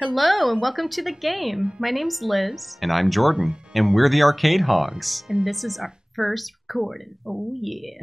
Hello and welcome to the game. My name's Liz, And I'm Jordan, and we're the Arcade Hogs. and this is our first recording. Oh yeah.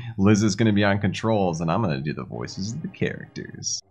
Liz is going to be on controls, and I'm going to do the voices of the characters.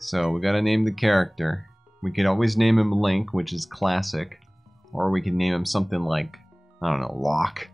So we got to name the character. We could always name him Link, which is classic, or we could name him something like I don't know, Locke.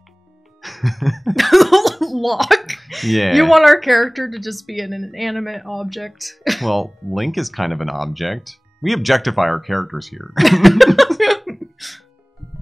Lock. Yeah. You want our character to just be an inanimate object. well, Link is kind of an object. We objectify our characters here.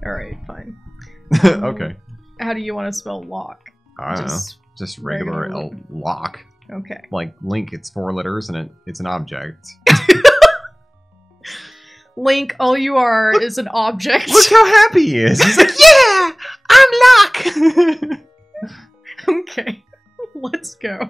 All right, fine. okay. How do you want to spell lock? I don't Just know. Just regular, regular L- lock. okay. Like Link, it's four letters and it, it's an object. Link, all you are is an object. Look how happy he is. He's like, yeah, I'm Lock. okay. Let's go.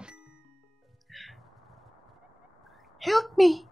Help me.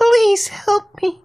Please help me.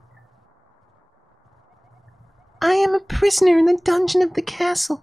I am a prisoner in the dungeon of the castle.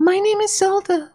My name is Zelda.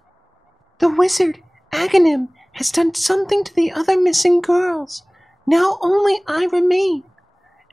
The wizard, Aghanim, has done something to the other missing girls. Now only I remain.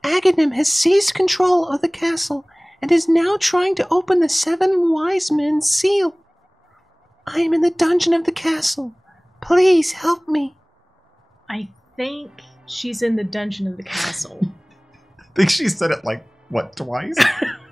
Aghanim has seized control of the castle and is now trying to open the seven wise men's seal. I am in the dungeon of the castle. Please help me. I think she's in the dungeon of the castle. I think she said it like, what, twice?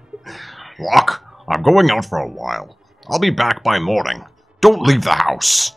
Lock, I'm going out for a while. I'll be back by morning. Don't leave the house.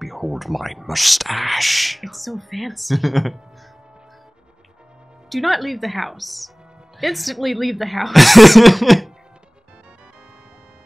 Behold my mustache. It's so fancy. Do not leave the house. Instantly leave the house.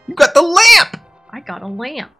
you got the lamp! I got a lamp.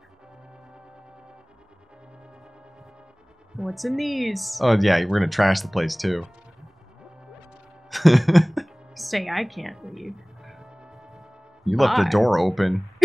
What's in these? Oh, yeah, we're gonna trash the place too. Say I can't leave. you left the door open.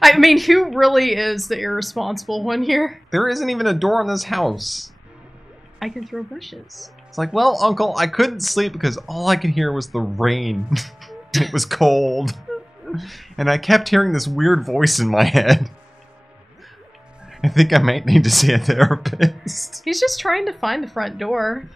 I mean, who really is the irresponsible one here? There isn't even a door in this house. I can throw bushes. It's like, well, Uncle, I couldn't sleep because all I could hear was the rain. it was cold. And I kept hearing this weird voice in my head. I think I might need to see a therapist. He's just trying to find the front door.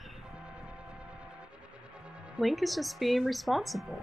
Link is just being responsible.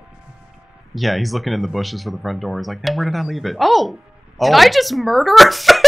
Yeah, he's looking in the bushes for the front door. He's like, now where did I leave it? Oh, did Oh, I just murder a fairy?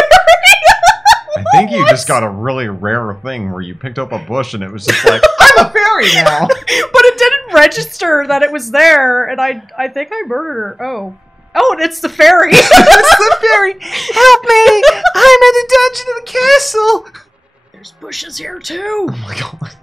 I think you just got a really rare thing where you picked up a bush and it was just like, I'm a fairy now! but it didn't register that it was there, and I I think I murdered her. Oh. Oh, and it's the fairy! It's the fairy! Help me! I'm in the dungeon of the castle! There's bushes here too! Oh my god.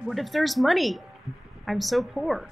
What if there's money? I'm so poor.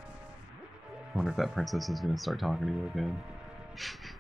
I wonder if that princess is going to start talking to you again.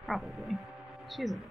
Probably. She's annoying.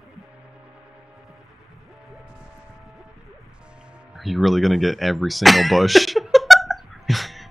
Are you really going to get every single bush?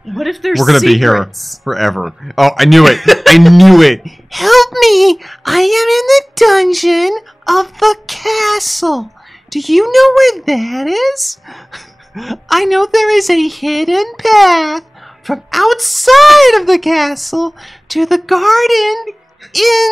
What if there's We're gonna be here. Forever. Oh, I knew it! I knew it! Help me! I am in the dungeon of the castle. Do you know where that is? I know there is a hidden path from outside of the castle to the garden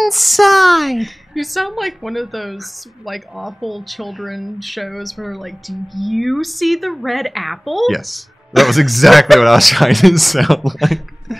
inside. You sound like one of those like awful children shows where like, do you see the red apple? Yes. That was exactly what I was trying to sound like.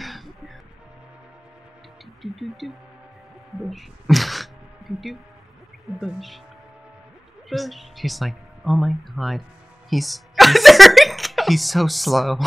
Bush. Bush. She's like, oh my god, he's we he's so slow.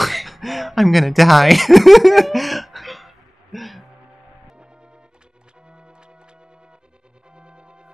I'm gonna die.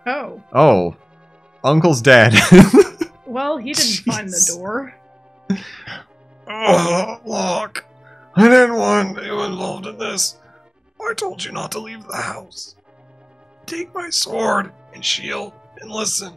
Oh. Oh. Uncle's dead. Well, he didn't find the door. oh, look. I didn't want you involved in this. I told you not to leave the house. Take my sword and shield and listen.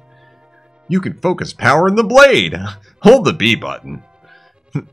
You can focus power in the blade. Hold the B button.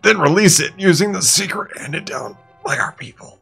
Then release it using the secret handed down by our people.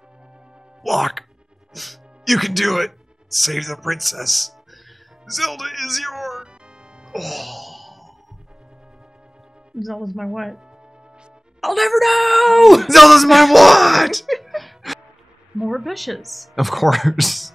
Lock, you can do it. Save the princess. Zelda is your. Oh. Zelda's my what? I'll never know! Zelda's my what? More bushes. Of course.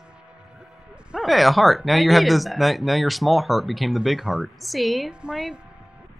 Oh. Hey, a heart. Now I you have this. Now, now your small heart became the big heart. See, my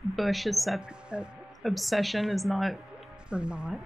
bush uh, obsession is not Or not.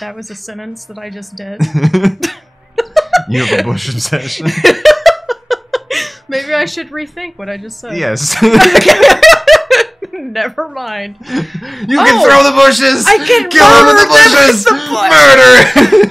That was a sentence that I just did. you have a bush obsession. Maybe I should rethink what I just said. yes. Never mind. You can Oh, throw the bushes. I can kill the murder them with bushes. the bush.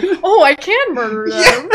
Murder. Oh, I can murder them.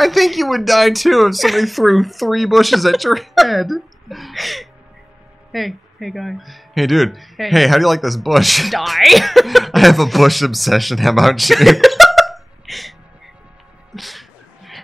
I think you would die too if somebody threw three bushes at your head. hey, hey, guy. Hey, dude. Hey. Hey, how do you like this bush? Die. I have a bush obsession. How about you?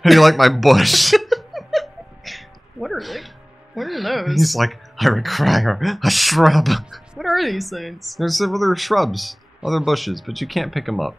how do you like my bush? what are they? What are those? He's like, I require a shrub. what are these things? There's other shrubs, other bushes, but you can't pick them up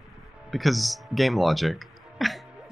because game logic.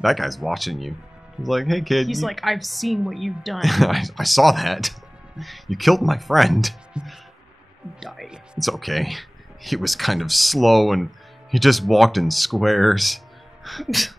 that guy's watching you. He's like, hey kid. He's you- like, I've seen what you've done. I, I saw that. You killed my friend. Die. It's okay. He was kind of slow and he just walked in squares.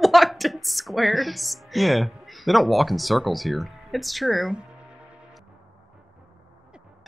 Walked in squares. Yeah, they don't walk in circles here. It's true.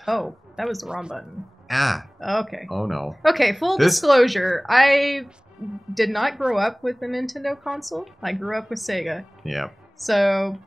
Oh, that was the wrong button. Ah, Okay. oh no. Okay, full This- disclosure. I did not grow up with a Nintendo console. I grew up with Sega. Yeah. So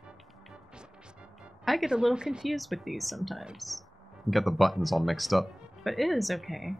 I get a little confused with these sometimes. You got the buttons all mixed up. But it is okay.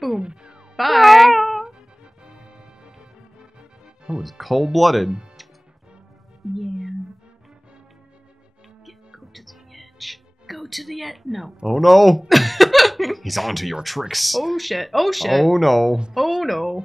Boom. Bye. Ah! That was cold blooded. Yeah. Get, go to the edge. Go to the edge. No. Oh no! He's onto your tricks. oh shit. Oh shit. Oh no. Oh no.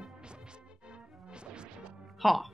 Ha.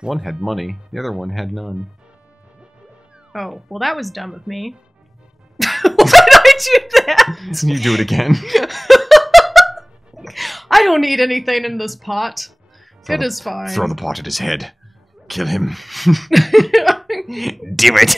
One had money, the other one had none. Oh, well that was dumb of me. Why did I do that? Can you do it again? I don't need anything in this pot. Throw It the- is fine. Throw the pot at his head. Kill him. Do it.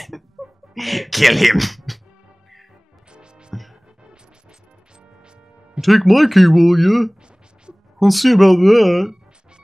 Kill him. Take my key, will ya? I'll see about that.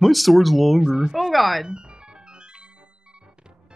My sword's longer. oh god.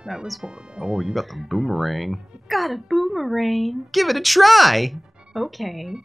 That was horrible. Oh, you got the boomerang. Got a boomerang. Give it a try. Okay.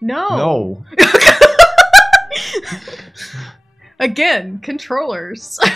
No. No. Again, controllers.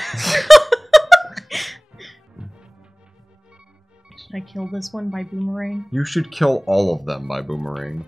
Should I kill this one by boomerang? You should kill all of them by boomerang.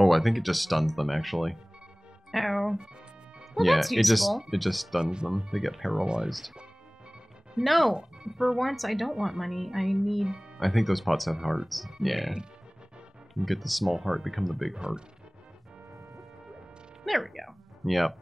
Oh, I think it just stuns them actually. Oh. Well, yeah, that's it just it just stuns them. They get paralyzed. No, for once I don't want money. I need. I think those pots have hearts. Yeah. You get the small heart, become the big heart. There we go. Yep.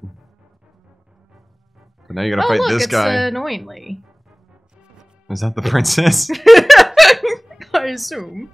But now you gotta oh, fight look, this it's guy. annoyingly. Is that the princess? I assume.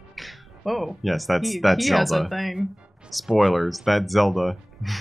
Oh, yes, that's he, that's he has a Zelda. thing. Spoilers, that's Zelda.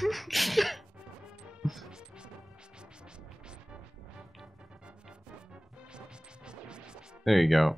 There you go.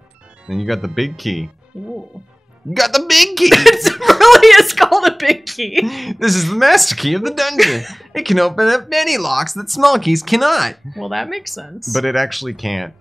And you got the big key. Ooh. You got the big key! it really is called a big key. this is the master key of the dungeon. it can open up many locks that small keys cannot. Well, that makes sense. But it actually can't.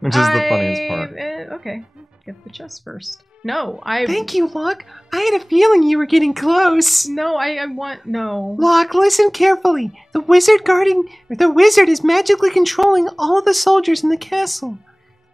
Which is the funniest part. eh, okay, get the chest first. No, I. Thank you, Lock. I had a feeling you were getting close. No, I, I want no. Lock, listen carefully. The wizard guarding the wizard is magically controlling all the soldiers in the castle.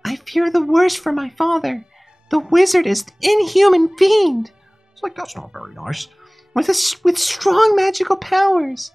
I fear the worst for my father. The wizard is an inhuman fiend It's like, that's not very nice. with a with strong magical powers.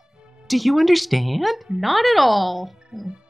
Do you understand? Not at all.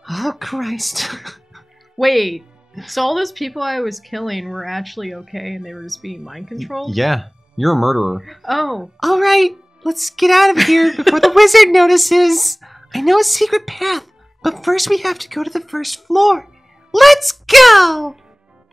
Oh Christ. Wait. So all those people I was killing were actually okay, and they were just being mind controlled. Yeah, you're a murderer. Oh, All right, let's get out of here before the wizard notices. I know a secret path, but first we have to go to the first floor. Let's go!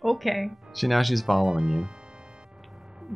okay. See, now she's following you.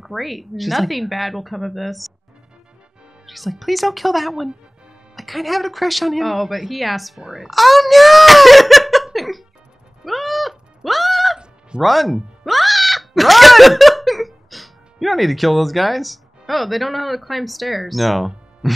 Great. She's like- Nothing bad will come of this. She's like, please don't kill that one. I kind of have a crush on him. Oh, but he asked for it. Oh Run! Ah! Run! you don't need to kill those guys. Oh, they don't know how to climb stairs. No.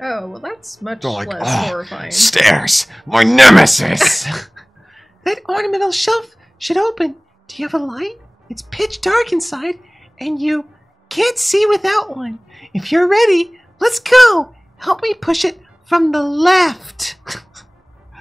Oh, well, that's much They're like, less "Oh, horrifying. Stairs! My nemesis! that ornamental shelf should open. Do you have a light? It's pitch dark inside, and you Can't see without one. If you're ready, let's go. Help me push it from the left.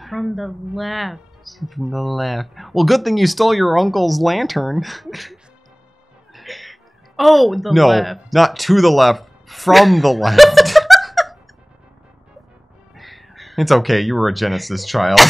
From the left. From the left. Well, good thing you stole your uncle's lantern. Oh, the no, left. not to the left. From the left. it's okay. You were a Genesis child.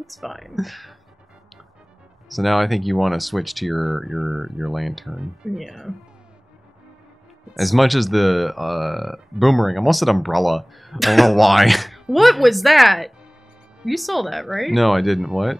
It's fine. so now I think you want to switch to your your your lantern. Yeah. As much as the uh, boomerang, I almost said umbrella. I don't know why. What was that? You saw that, right? no, I didn't. What?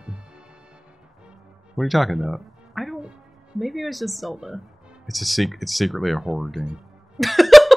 What are you talking about? I don't. Maybe it was just Zelda. It's a sec- It's secretly a horror game.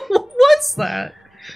What's that?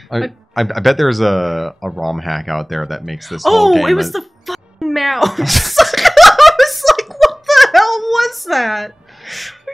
I, I, I bet there's a, a ROM hack out there that makes this. whole Oh, game it was the fucking mouse. I was like, what the hell was that?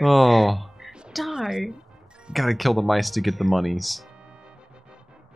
Oh, Die. gotta kill the mice to get the monies.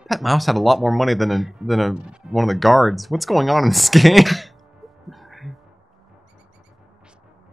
That mouse had a lot more money than a than a one of the guards. What's going on in this game?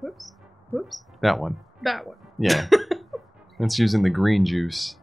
Whoops. Whoops. that one. That one. Yeah. That's using the green juice.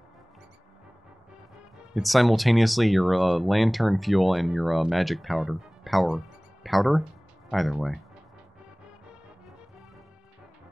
It's simultaneously your uh, lantern fuel and your uh, magic powder. Power. Powder? Either way.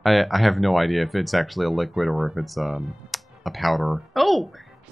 I, I have no idea if it's actually a liquid or if it's um, a powder. Oh,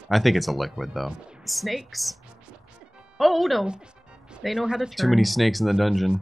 I think it's a liquid, though. Snakes. Oh no. They know how to turn. Too many snakes in the dungeon.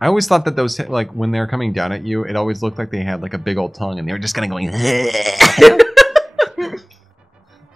I always thought that those, like, when they're coming down at you, it always looked like they had, like, a big old tongue and they were just kind of going...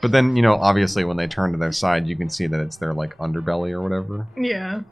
But then, you know, obviously when they turn to their side, you can see that it's their, like, underbelly or whatever. Yeah.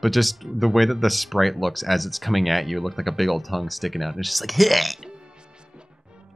But just the way that the sprite looks as it's coming at you, it looked like a big old tongue sticking out. And it's just like,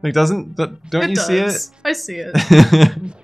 like doesn't, don't it you does. See it. I see it?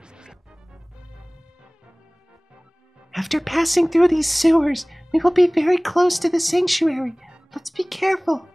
After passing through these sewers, we will be very close to the sanctuary. Let's be careful.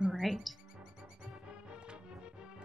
All right.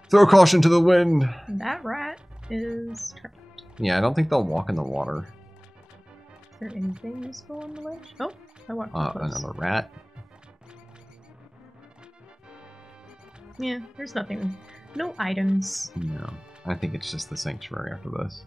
Throw caution to the wind. That rat is trapped. Yeah, I don't think they'll walk in the water. Is there anything useful on the ledge? Oh, I walked too Uh, close. another rat. Yeah, there's nothing. No items. No, I think it's just the sanctuary after this.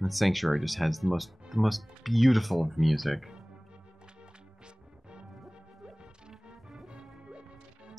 The sanctuary just has the most, the most beautiful of music.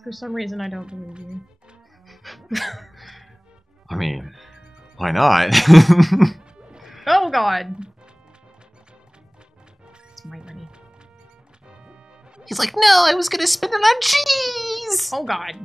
For some reason, I don't believe you. I mean, why not? Oh God! It's my money. He's like, no, I was gonna spend it on cheese. Oh God!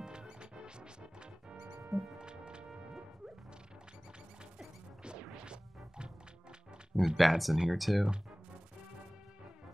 There's bats in here too.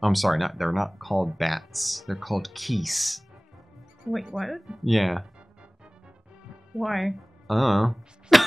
I'm sorry, not they're not called bats. They're called keys. Wait, what? Yeah. Why? I don't know.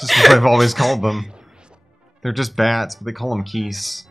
Just what I've always called them. They're just bats, but they call them keys.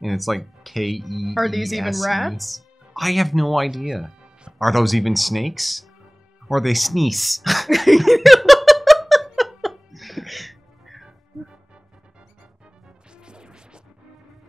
And it's like K E. Are these even rats? I have no idea. Are those even snakes? Or are they sneeze?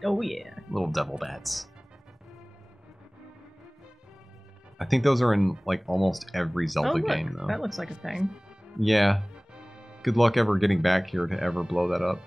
oh yeah. Little devil bats. I think those are in like almost every Zelda oh look, game though. that looks like a thing. Yeah. Good luck ever getting back here to ever blow that up.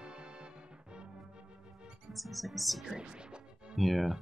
That sounds like a secret. Yeah.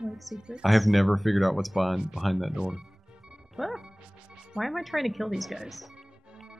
I Like secrets. I have never figured out what's behind behind that door. Ah, why am I trying to kill these guys?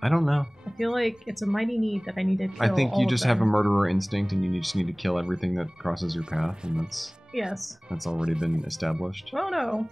I don't know. I feel like it's a mighty need that I need to kill. I think you just have a murderer instinct and you just need to kill everything that crosses your path and that's Yes. that's already been established. Oh no.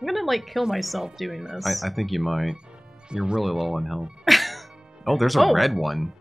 I'm gonna like kill myself doing this. I, I think you might. You're really low on health. oh, there's a Oh. red one.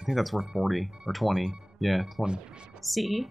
I think that's worth 40 or 20. Yeah, 20. See?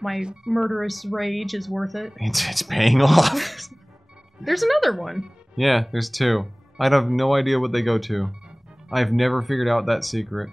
My murderous rage is worth it. It's, it's paying off. There's another one. yeah, there's two. I'd have no idea what they go to. I've never figured out that secret.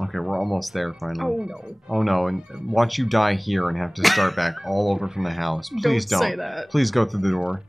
Okay, we're almost there finally. Oh no. Oh no, and watch you die here and have to start back all over from the house. Please don't, don't. say that. Please go through the door.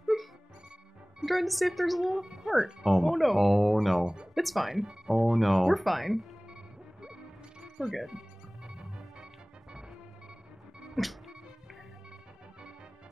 I'm trying to see if there's a little heart. Oh, Oh, no. Oh no. It's fine. Oh no. We're fine. We're good.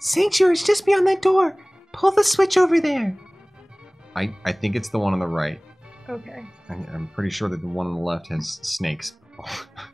Sanctuary's just beyond that door. Pull the switch over there. I, I think it's the one on the right. Okay. I, I'm pretty sure that the one on the left has snakes.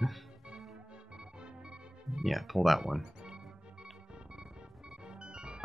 yeah, pull that one.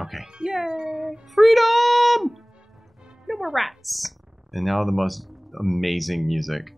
Okay. Yay! Freedom! No more rats. And now the most amazing music.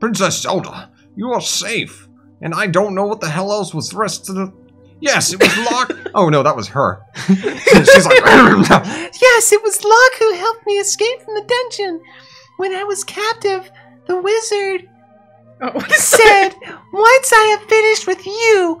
Princess Zelda, you are safe. And I don't know what the hell else was the rest of the. Yes, it was locked. oh no, that was her. She's like. Yes, it was Lock who helped me escape from the dungeon. When I was captive, the wizard Oh, said, Once I have finished with you,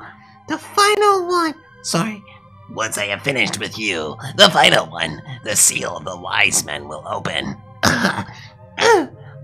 the final one. Sorry. Once I have finished with you, the final one, the seal of the wise men will open.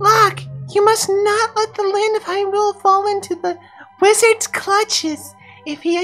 Lock, you must not let the land of Hyrule fall into the wizard's clutches. If he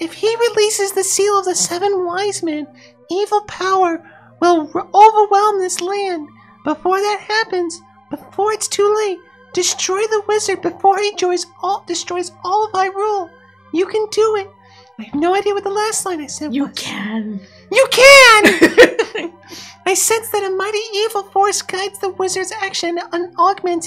if he releases the seal of the seven wise men, evil power will r- overwhelm this land. Before that happens, before it's too late, destroy the wizard before he destroys all, destroys all of Hyrule. You can do it. I have no idea what the last line I said you was. can. You can! I sense that a mighty evil force guides the wizard's action and augments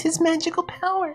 his magical power.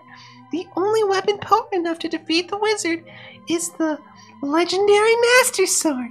The only weapon potent enough to defeat the wizard is the legendary Master Sword.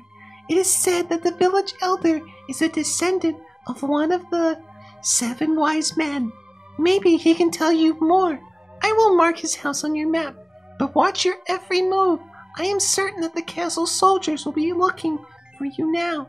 It is said that the village elder is a descendant of one of the seven wise men. Maybe he can tell you more. I will mark his house on your map, but watch your every move. I am certain that the castle soldiers will be looking for you now.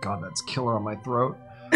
God, that's killer on my throat.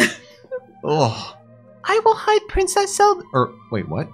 Ugh. I will hide Princess Zelda. Or er, wait, what?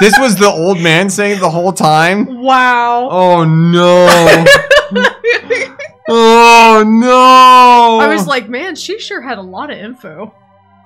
This was the old man saying the whole time. Wow. Oh no! oh no! I was like, man, she sure had a lot of info.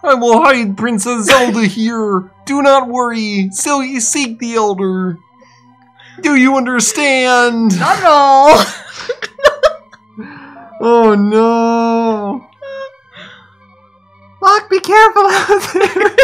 I will hide Princess Zelda here. Do not worry. Still, you seek the Elder. Do you understand? Not at all. Oh no! Lock, be careful out there.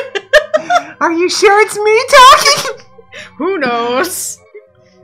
Are you sure it's me talking? Who knows?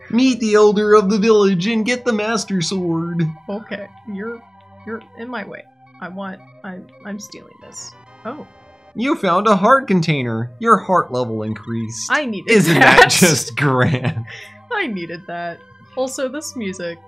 Meet the Elder of the village and get the Master Sword. Okay, you're you're in my way. I want. I'm I'm stealing this. Oh, You found a heart container. Your heart level increased. I needed Isn't that. that just grand? I needed that. Also, this music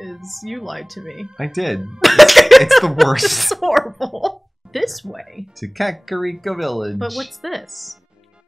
is you lied to me. I did. It's, it's the It's worst. horrible. This way. to Kakariko Village. But what's this?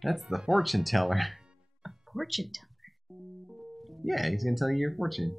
That's the fortune teller. A fortune teller. Yeah, he's gonna tell you your fortune.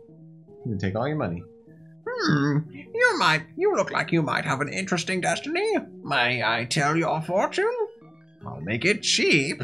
He's gonna take all your money. Hmm, you might, you look like you might have an interesting destiny. May I tell your fortune? I'll make it cheap.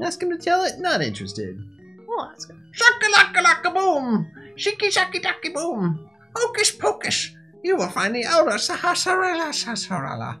Ask him to tell it. Not interested. Well, that's good. Shaka boom! Shiki shaki daki boom! Hocus pocus! You will find the elder Sahasrahla Sahasrahla.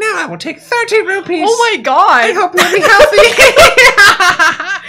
Now I will take 30 rupees. Oh my god. I hope you'll be healthy.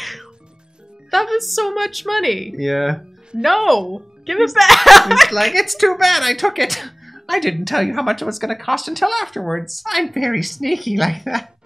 That was so much money. Yeah. No! Give it back! it's like, it's too bad I took it. I didn't tell you how much it was going to cost until afterwards. I'm very sneaky like that.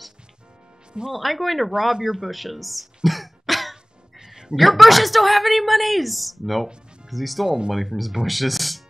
Well, I'm going to rob your bushes. Your bushes don't have any monies! Nope. Because he stole the money from his bushes.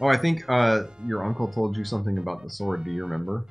Oh, I think uh, your uncle told you something about the sword. Do you remember?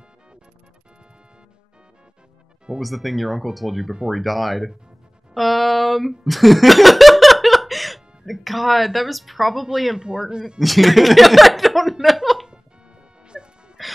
What was the thing your uncle told you before he died? Um. God, that was probably important. I don't know.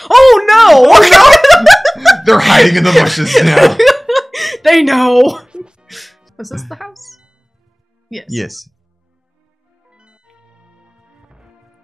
Oh no! They're hiding in the bushes now. they know. Was this the house? Yes. yes.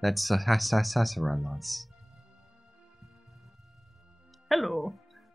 That's Has- Hasaralas. Hello.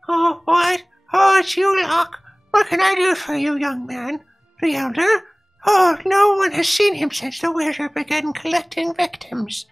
Oh, what? Oh, it's you, Lock. What can I do for you, young man? The elder? Oh, no one has seen him since the wizard began collecting victims.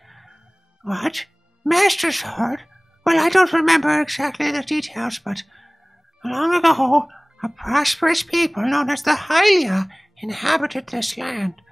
What? Master Sword? Well, I don't remember exactly the details, but long ago, a prosperous people known as the Hylia inhabited this land.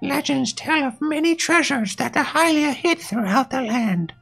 Legends tell of many treasures that the Hylia hid throughout the land.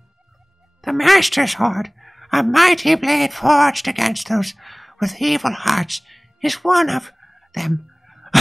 The Master's Sword, a mighty blade forged against those with evil hearts, is one of them.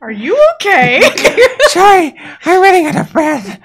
Are you okay? Sorry, I'm running out of breath.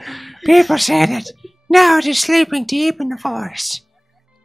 People said it. Now it is sleeping deep in the forest.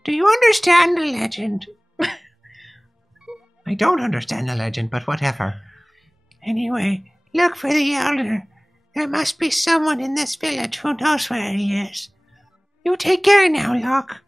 Do you understand the legend? I don't understand the legend, but whatever. Anyway, look for the elder. There must be someone in this village who knows where he is. You take care now, Lock.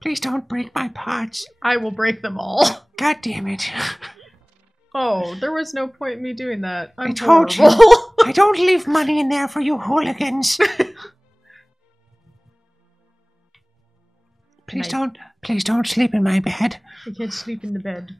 Please don't break my pots. I will break them all. God damn it. Oh, there was no point in me doing that. I'm I told you. I don't leave money in there for you hooligans. Please Nice. don't, please don't sleep in my bed. I can't sleep in the bed.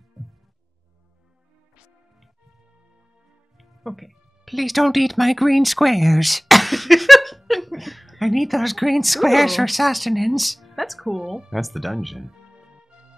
Okay. Please don't eat my green squares. I need those green squares Ooh. for sustenance. That's cool. That's the dungeon.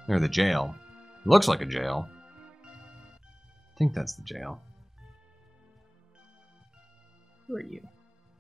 Or the jail. It looks like a jail. I think that's the jail. Who are you?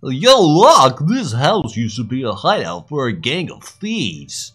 Yo, look! This house used to be a hideout for a gang of thieves.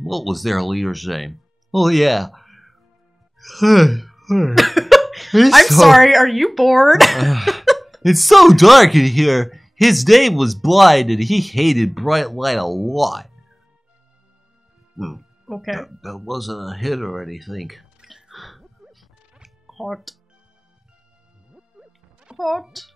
What was their leader's name? Oh, yeah. It's I'm so- sorry, are you bored? It's so dark in here. His name was Blind, and he hated bright light a lot. Hmm. Okay. That, that wasn't a hit or anything. Hot. Hot.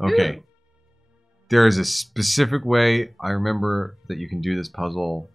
Okay. There is a specific way I remember that you can do this puzzle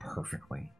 perfectly.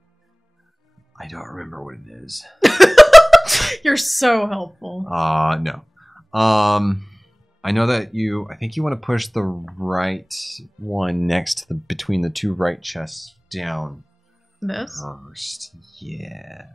I don't remember what it is. You're so helpful. Uh no. Um I know that you I think you want to push the right one next to the between the two right chests down This? first. Yeah.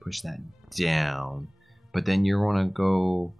Push that down. But then you want to go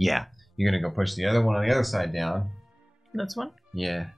Yeah. You're going to go push the other one on the other side down. This one? Yeah.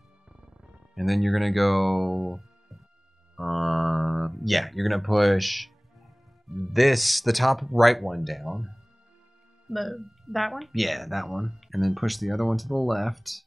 And then you're gonna go. Uh, yeah, you're gonna push this, the top right one down. The that one? Yeah, that one. And then push the other one to the left.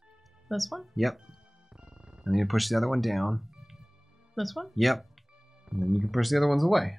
This one? Yep. And then you push the other one down. This one? Yep. And then you can push the other ones away.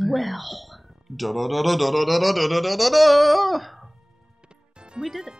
Well, we did it.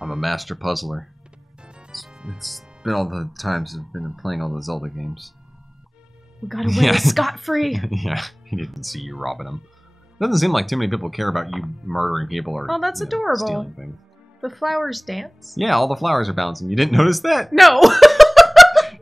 I'm a master puzzler. It's, it's been all the times I've been playing all the Zelda games. We got away Yeah. scot free. yeah, he didn't see you robbing them. Doesn't seem like too many people care about you murdering people or. Oh, that's you know, adorable. stealing things. The flowers dance? Yeah, all the flowers are bouncing. You didn't notice that? No.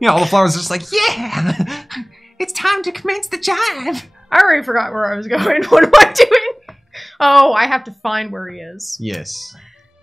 Yeah, all the flowers are just like, Yeah! It's time to commence the jive! I already forgot where I was going. What am I doing? Oh, I have to find where he is. yes.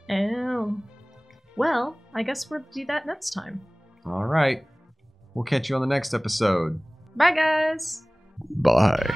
Oh. Well, I guess we'll do that next time. All right. We'll catch you on the next episode. Bye, guys. Bye.